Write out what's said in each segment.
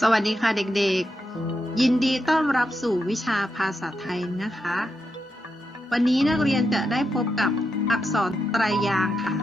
สวัสดีค่ะเด็กๆ ยินดีต้อนรับสู่วิชาภาษาไทยนะคะ วันนี้นักเรียนจะได้พบกับอักษรไตรยางค่ะ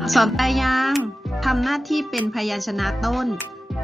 อักษรไตรยางทำหน้าที่เป็นพยัญชนะต้น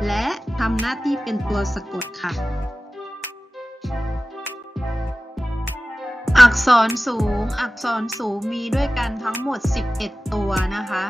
และทำหน้าที่เป็นตัวสะกดค่ะ กษรสูง อักษรสูงมีด้วยกันทั้งหมด 11 ตัวนะคะ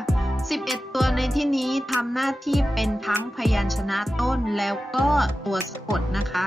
11 ตัวในที่นี้ทำหน้าที่เป็นทั้งพยัญชนะต้นแล้วก็ตัวสะกดนะคะ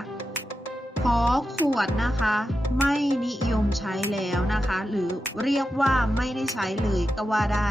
ขอขวดนะคะ ไม่นิยมใช้แล้วนะคะ หรือเรียกว่าไม่ได้ใช้เลยก็ว่าได้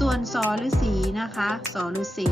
ส่วนสอฤาษีนะคะสอฤาษี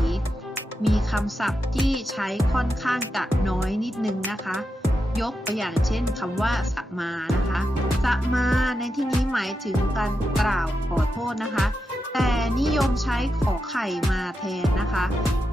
มีคำศัพท์ที่ใช้ค่อนข้างกะน้อยนิดนึงนะคะ ยกตัวอย่างเช่นคำว่าสมานะคะสมาในที่นี้หมายถึงการกล่าวขอโทษนะคะ แต่นิยมใช้ขอไข่มาแทนนะคะ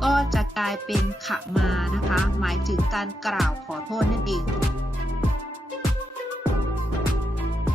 ก็จะกลายเป็นขะมานะคะ หมายถึงการกล่าวขอโทษนั่นเอง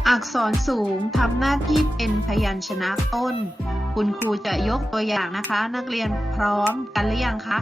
อักษรสูงทำหน้าที่เป็นพยัญชนะต้น คุณครูจะยกตัวอย่างนะคะ นักเรียนพร้อมกันหรือยังคะ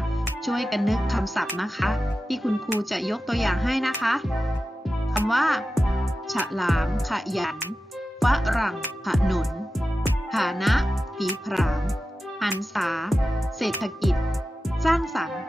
ช่วยกันนึกคำศัพท์นะคะ ที่คุณครูจะยกตัวอย่างให้นะคะคำว่า ฉลามขยันฝรั่งขนุนฐานะผีพรามหันษา เศรษฐกิจ สร้างสรรค์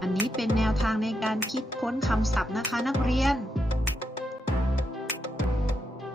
อันนี้เป็นแนวทางในการคิดค้นคำศัพท์นะคะนักเรียน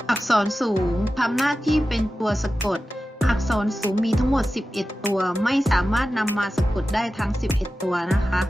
อักษรสูงทำหน้าที่เป็นตัวสะกด อักษรสูงมีทั้งหมด 11 ตัว ไม่สามารถนำมาสะกดได้ทั้ง 11 ตัวนะคะ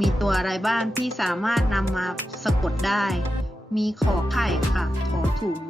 มีตัวอะไรบ้างที่สามารถนำมาสะกดได้ มีขอไข่ค่ะขอถุง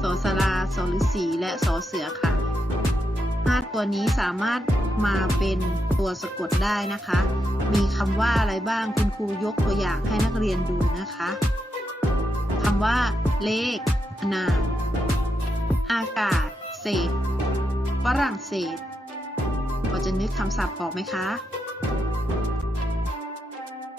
สอสลาสอฤษีและสอเสือค่ะห้าตัวนี้สามารถมาเป็นตัวสะกดได้นะคะ มีคำว่าอะไรบ้างคุณครูยกตัวอย่างให้นักเรียนดูนะคะคำว่าเลข นา อากาศ เศษ ฝรั่งเศสพอจะนึกคำศัพท์ออกไหมคะ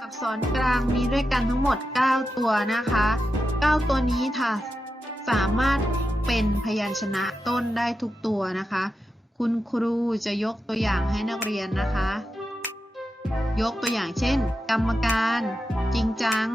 อักษรกลางมีด้วยกันทั้งหมด 9 ตัวนะคะ 9 ตัวนี้ค่ะ สามารถเป็นพยัญชนะต้นได้ทุกตัวนะคะ คุณครูจะยกตัวอย่างให้นักเรียนนะคะ ยกตัวอย่างเช่น กรรมการ จริงจัง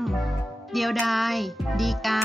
เดียวดาย ดีกา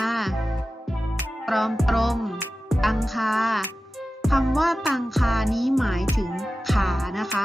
ปลอมตรม ตังคาคำว่าตังคานี้หมายถึงขานะคะ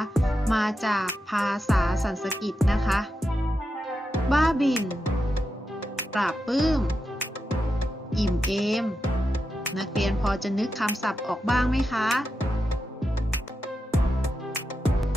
มาจากภาษาสันสกฤตนะคะ บ้าบิน ปราบปลื้ม อิ่มเอม นักเรียนพอจะนึกคำศัพท์ออกบ้างไหมคะ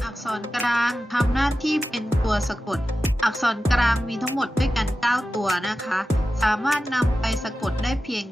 อักษรกลางทำหน้าที่เป็นตัวสะกด อักษรกลางมีทั้งหมดด้วยกัน 9 ตัวนะคะ สามารถนำไปสะกดได้เพียง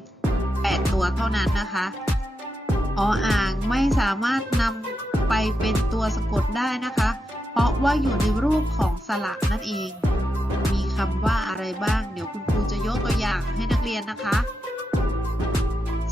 8 ตัวเท่านั้นนะคะออ่างไม่สามารถนำไปเป็นตัวสะกดได้นะคะ เพราะว่าอยู่ในรูปของสระนั่นเอง มีคำว่าอะไรบ้าง เดี๋ยวคุณครูจะยกตัวอย่างให้นักเรียนนะคะ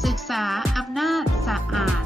ศึกษาอำนาจสะอาด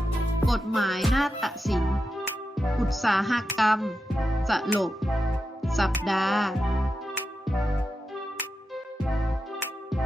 กฎหมายหน้าฏศิลป์อุตสาหกรรมสลบ สัปดาห์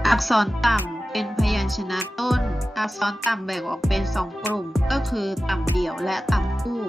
อักษรต่ำเป็นพยัญชนะต้น อักษรต่ำแบ่งออกเป็น 2 กลุ่ม ก็คือต่ำเดี่ยวและต่ำคู่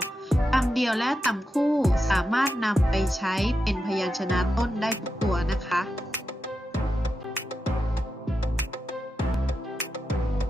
ต่ำเดี่ยวและต่ำคู่สามารถนำไปใช้เป็นพยัญชนะต้นได้ทุกตัวนะคะ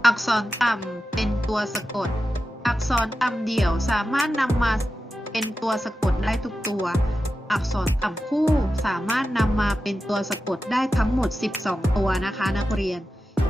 อักษรต่ำเป็นตัวสะกด อักษรต่ำเดี่ยวสามารถนำมาเป็นตัวสะกดได้ทุกตัว อักษรต่ำคู่สามารถนำมาเป็นตัวสะกดได้ทั้งหมด 12 ตัวนะคะนักเรียน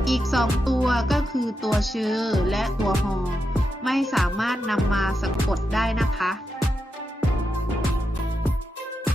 อีก 2 ตัวก็คือตัวชื่อและตัวฮอไม่สามารถนำมาสะกดได้นะคะ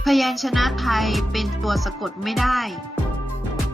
พยัญชนะไทยเป็นตัวสะกดไม่ได้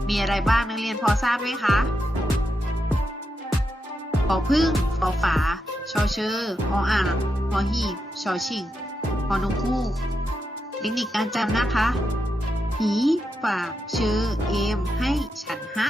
มีอะไรบ้างนักเรียนพอทราบไหมคะปอพึ่งปอฝาชอเชอร์ออ่างพอหีบชอชิงพอนกคู่ เทคนิคการจำนะคะ หีฝากเชอเอมให้ฉันฮะ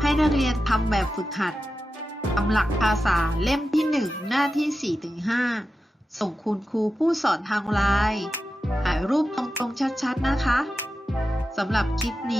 ให้นักเรียนทำแบบฝึกหัดทำหลักภาษาเล่มที่ 1 หน้าที่ 4-5 ส่งคุณครูผู้สอนทางไลน์ถ่ายรูปตรงๆชัดๆนะคะสำหรับคลิปนี้